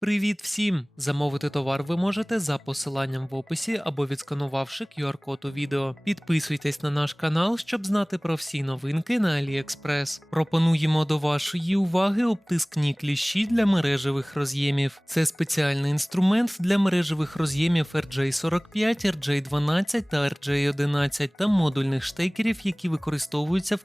Привіт всім! Замовити товар ви можете за посиланням в описі або відсканувавши QR-код у відео. Підписуйтесь на наш канал, щоб знати про всі новинки на AliExpress. Пропонуємо до вашої уваги обтискні кліщі для мережевих роз'ємів. Це спеціальний інструмент для мережевих роз'ємів RJ45, RJ12 та RJ11 та модульних штекерів, які використовуються в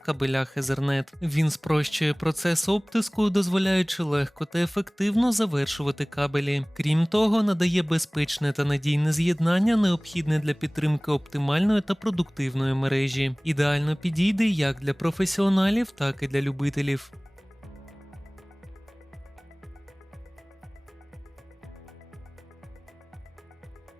кабелях Ethernet. Він спрощує процес обтиску, дозволяючи легко та ефективно завершувати кабелі. Крім того, надає безпечне та надійне з'єднання, необхідне для підтримки оптимальної та продуктивної мережі. Ідеально підійде як для професіоналів, так і для любителів.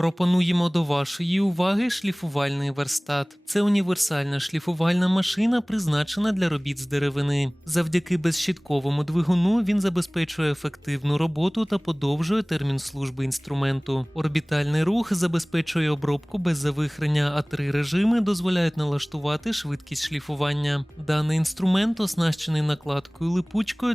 Пропонуємо до вашої уваги шліфувальний верстат. Це універсальна шліфувальна машина, призначена для робіт з деревини. Завдяки безщітковому двигуну він забезпечує ефективну роботу та подовжує термін служби інструменту. Орбітальний рух забезпечує обробку без завихрення, а три режими дозволяють налаштувати швидкість шліфування. Даний інструмент оснащений накладкою липучкою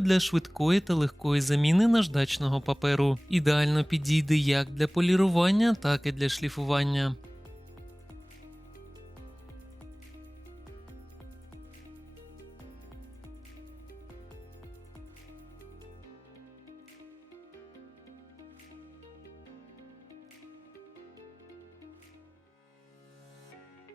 для швидкої та легкої заміни наждачного паперу. Ідеально підійде як для полірування, так і для шліфування.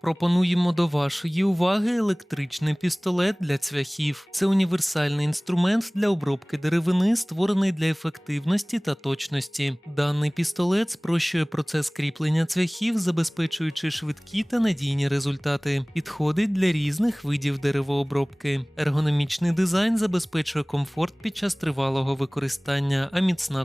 Пропонуємо до вашої уваги електричний пістолет для цвяхів. Це універсальний інструмент для обробки деревини, створений для ефективності та точності. Даний пістолет спрощує процес кріплення цвяхів, забезпечуючи швидкі та надійні результати. Підходить для різних видів деревообробки. Ергономічний дизайн забезпечує комфорт під час тривалого використання, а міцна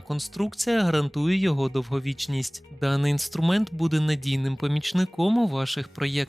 конструкція гарантує його довговічність. Даний інструмент буде надійним помічником у ваших проєктах.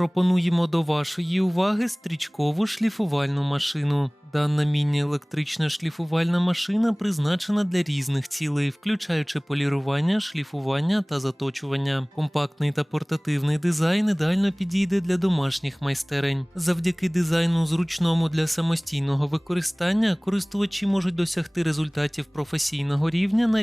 Пропонуємо до вашої уваги стрічкову шліфувальну машину. Дана міні-електрична шліфувальна машина призначена для різних цілей, включаючи полірування, шліфування та заточування. Компактний та портативний дизайн ідеально підійде для домашніх майстерень. Завдяки дизайну, зручному для самостійного використання, користувачі можуть досягти результатів професійного рівня на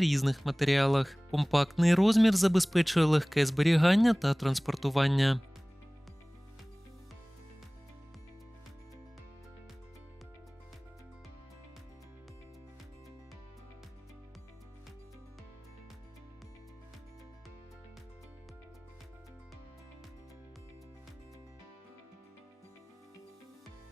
різних матеріалах. Компактний розмір забезпечує легке зберігання та транспортування.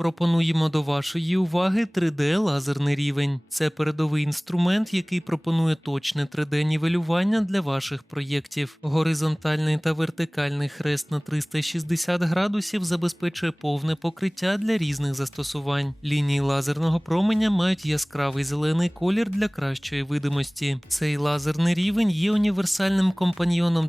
Пропонуємо до вашої уваги 3D-лазерний рівень. Це передовий інструмент, який пропонує точне 3D-нівелювання для ваших проєктів. Горизонтальний та вертикальний хрест на 360 градусів забезпечує повне покриття для різних застосувань. Лінії лазерного променя мають яскравий зелений колір для кращої видимості. Цей лазерний рівень є універсальним компаньйоном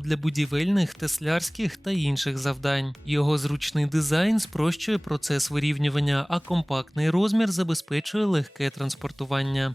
для будівельних, теслярських та інших завдань. Його зручний дизайн спрощує процес вирівнювання, а компактний розмір забезпечує легке транспортування.